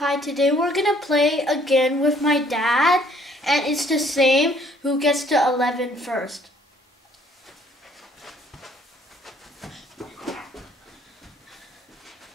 Hi, today we're gonna play again with my dad, and it's the same who gets to 11 first.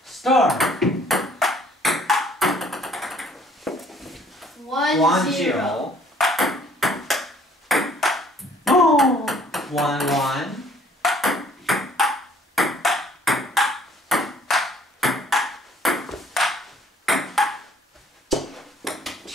Start. One, One zero. zero. Oh. One one.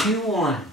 Two one.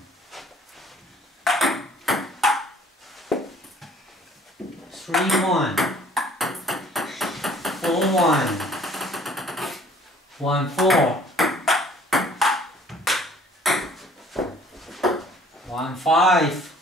Three one. Four one. One four. One five.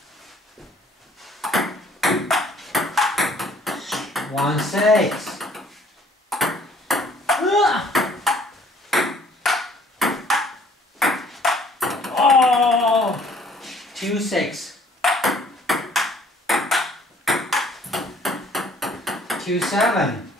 One six. Two six. Two seven.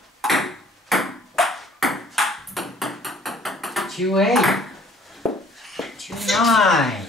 Two eight. Two nine.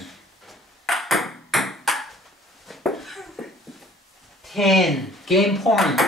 10, game point.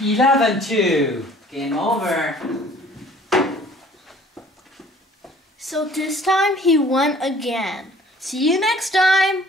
Eleven two. Game over. So this time he won again. See you next time.